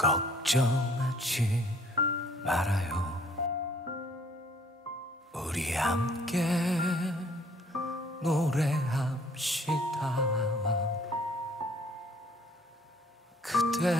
걱정하지 말아요. 우리 함께 노래합시다. 그대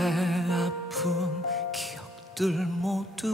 아픈 기억들 모두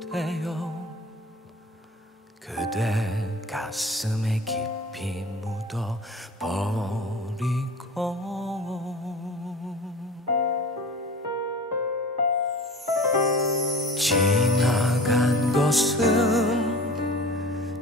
그대요. 그대 가슴에 깊이 묻어 버리고 지나간 것은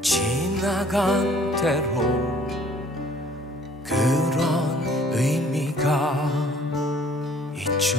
지나간 대로 그런 의미가 있죠.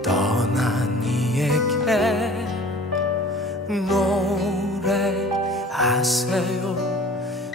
떠난 이에게 노래하세요.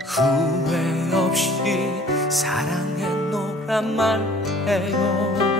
후회 없이 사랑했노란 말해요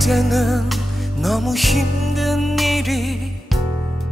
그때는 너무 힘든 일이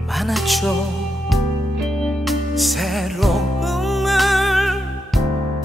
많았죠. 새로움을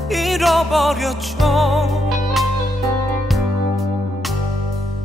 잃어버렸죠.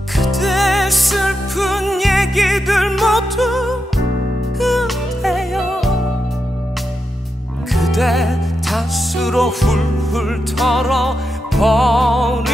그대 슬픈 얘기들 모두 그대요 그대 탓으로 훌훌 털어버리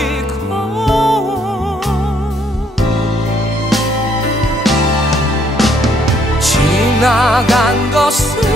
나간 것은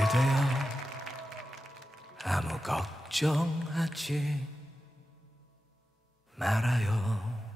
그대여 아무 걱정하지 말아요